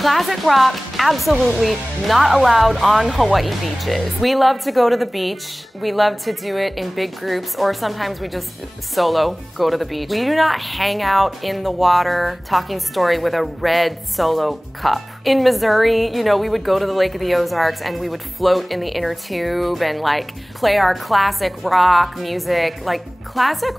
Classic rock, absolutely not allowed on Hawaii beaches. We love to go to the beach. We love to do it in big groups or sometimes we just solo go to the beach. We do not hang out in the water talking story with a red solo cup. In Missouri, you know, we would go to the Lake of the Ozarks and we would float in the inner tube and like play our classic rock music. Like classic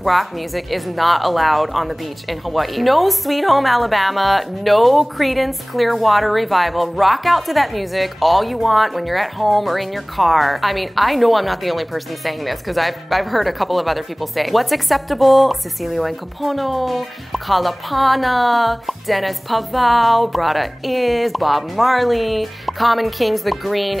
rock music is not allowed on the beach in Hawaii. No Sweet Home Alabama, no Creedence Clearwater Revival. Rock out to that music all you want when you're at home or in your car. I mean, I know I'm not the only person saying this because I've, I've heard a couple of other people say, what's acceptable? Cecilio and Kapono, Kalapana, Dennis Pavao, Bruddah Iz, Bob Marley, Common Kings, The Green,